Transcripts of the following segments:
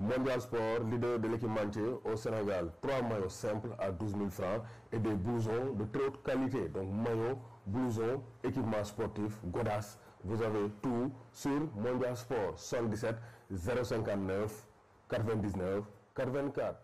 Mondial Sport, leader de l'équipementier au Sénégal, trois maillots simples à 12 000 francs et des blousons de très haute qualité. Donc maillots, blousons, équipements sportifs, godasses. Vous avez tout sur Mondial Sport 77 059 99 84.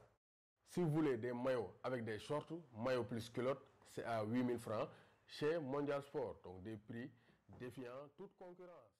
Si vous voulez des maillots avec des shorts, maillots plus culottes, c'est à 8 000 francs chez Mondial Sport. Donc des prix défiant toute concurrence.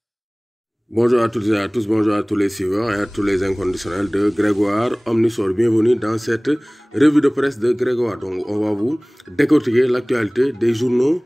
Bonjour à toutes et à tous, bonjour à tous les suiveurs et à tous les inconditionnels de Grégoire Omnisor. Bienvenue dans cette revue de presse de Grégoire. Donc, on va vous décortiquer l'actualité des journaux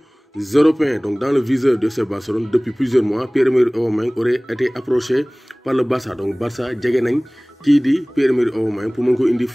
européens. Donc, dans le viseur de ce Barcelone, depuis plusieurs mois, Pierre-Emerick Aubameyang aurait été approché par le Barça. Donc, Barça jege nañ kii di Pierre-Emerick Aubameyang pour ko indi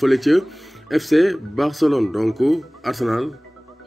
FC Barcelone. Donc, Arsenal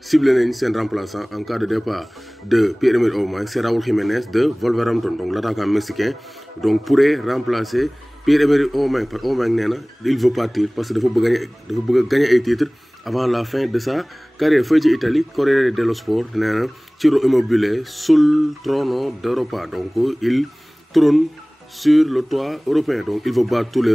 ciblé nañ seen remplaçant en cas de départ de Pierre-Emerick Aubameyang c'est Raúl Jiménez de Wolverhampton. Donc l'attaquant mexicain donc pourrait remplacer Pierre-Emerick Aubameyang. Parce que il veut partir parce que dafa bëgg gagner ay titres avant la fin de sa carrière fële ci Corriere dello Sport nee na Ciro Immobile sul trono d'Europa. Donc il trône sur le toit européen. Donc il veut battre tous les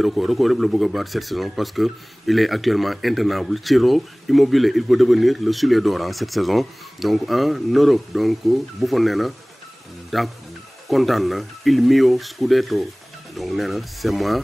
records. La bëgg a battre cette saison parce que il est actuellement intenable. Ciro Immobile il peut devenir le soulier d'or en cette saison. Donc en Europe donc Buffon na il mio scudetto. Donc c'est moi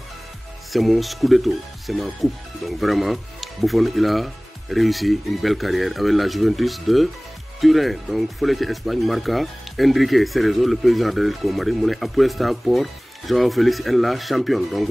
c'est mon scudetto c'est ma coupe. Donc vraiment Buffon il a réussi une belle carrière avec la Juventus de Turin. Donc ci Espagne Marca Enrique Cerezo le président de l'Atlético Madrid mu ne apuesta por Joao Félix en la championne. Donc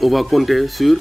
on va compter sur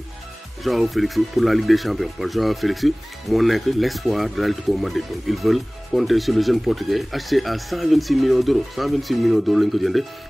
Joao Félix pour la Ligue des Champions. Parce que Joao Félix moo nekk l'espoir de l'Atlético Madrid. Ils veulent compter sur le jeune portugais acheté à 126 millions d'euros. 126 millions d'euros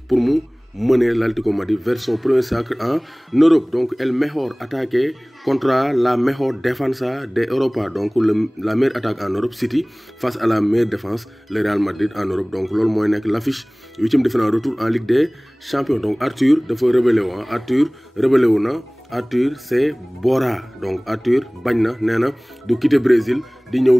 pour mu mener l'Atlético Madrid vers son premier sacre en Europe. Donc el mejor ataque contra la mejor defensa de Europa. Donc la meilleure attaque en Europe City face à la meilleure défense le Real Madrid en Europe. Donc loolu mooy nekk l'affiche. Huitième de finale retour en Ligue des Champions. Donc Arthur dafa rebellé wu Arthur rebellé wu na Arthur c'est Bora. Donc Arthur bañ na nee na du quitter Brésil di ñëw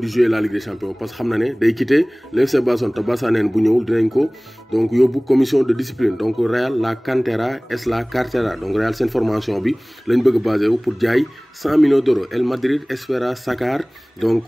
di jouer la Ligue des Champions parce que xam na ne day quitter le FC Barcelone te Barça neen bu ñëwul dinañ ko donc yóbbu commission de discipline. Donc Real la cantera es la cartera. Donc Real seen formation bi lañ bëgg basé pour jaay 100 millions d'euros. El Madrid espera sacar donc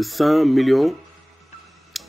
100 millions.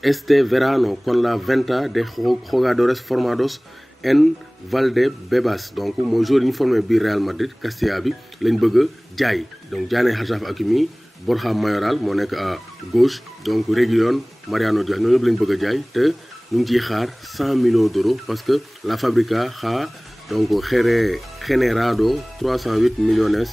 Este verano con la venta de jugadores formados en Valdebebas donc mooy joueur yi ñu Real Madrid Castilla bi lañ bëgg a jaay. Donc Diané Achraf Hakimi Borja Mayoral moo à gauche. Donc Reguilón Mariano Diaz ñooñu ñëpp lañ bëgg a jaay. Te ñu ngi ciy xaar 100 millions d'euros parce que la Fábrica ha donc gere generado 308 millones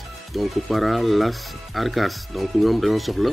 donc para las arcas. Donc ñoom dañoo soxla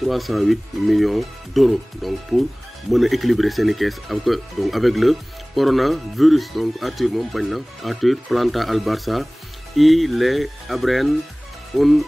308 millions d'euros. Donc pour mën a équilibrer caisse avec donc avec le coronavirus donc Arthur moom bañ na. Arthur planta al Barça y le abren un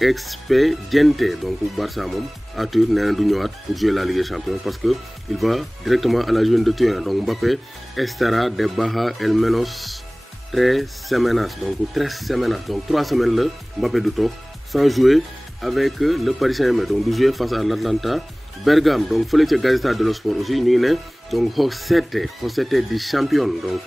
expediente donc Barça moom Arthur nee na du ñëwaat pour jouer la Ligue des Champions parce que il va directement à la Juventus de Turin. Donc Mbappé estará de baja el menos tres semanas. Donc tres semanas. Donc trois semaines la Mbappé du toog sans jouer avec le Paris Saint-Germain. Donc du jouer face à l'Atlanta Bergame donc fële ca Gazzetta dello Sport aussi ñu ngi ne donc Josete Josete di champion donc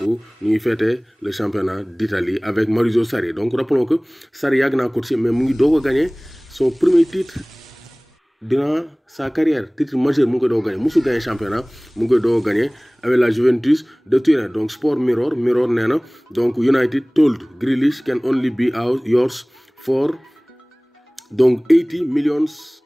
ñu ngi fêter le championnat d'Italie avec Maurizio Sarri. Donc rappelons que Sarri yàgg naa coacher mais mu ngi doog a gagner son premier titre durant sa carrière. Titre majeur mu ngi koy doog a gagner musul gagner championnat mu ngi gagner avec la Juventus de Turin. Donc Sport Mirror Mirror nee na donc United told Grealish can only be yours for donc 80 millions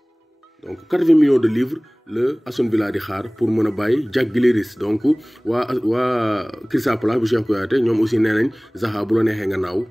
donc 80 millions de livres la Aston Villa di xaar pour mën a Jack Grealish donc waa waa Crystal Palace bu Cheikh Kouyaté ñoom aussi nee nañ Zaha bu la neexee nga naaw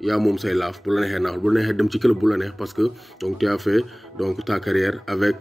yaa moom say laaf bu la neexee naaw bu la neexee dem ci club bu la parce que donc tu as fait donc ta carrière avec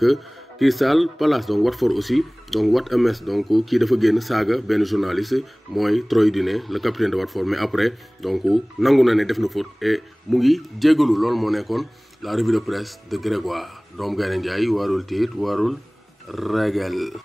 Crystal Palace. Donc Watford aussi donc Wat Emes donc kii dafa génn saaga benn journaliste mooy Troy Deeney le capitaine de Watford. Mais après donc nangu na ne def na faute et mu ngi jégalu loolu moo la revue de presse de Grégoire. Doom Gaynde Njaay warul tiit warul ragal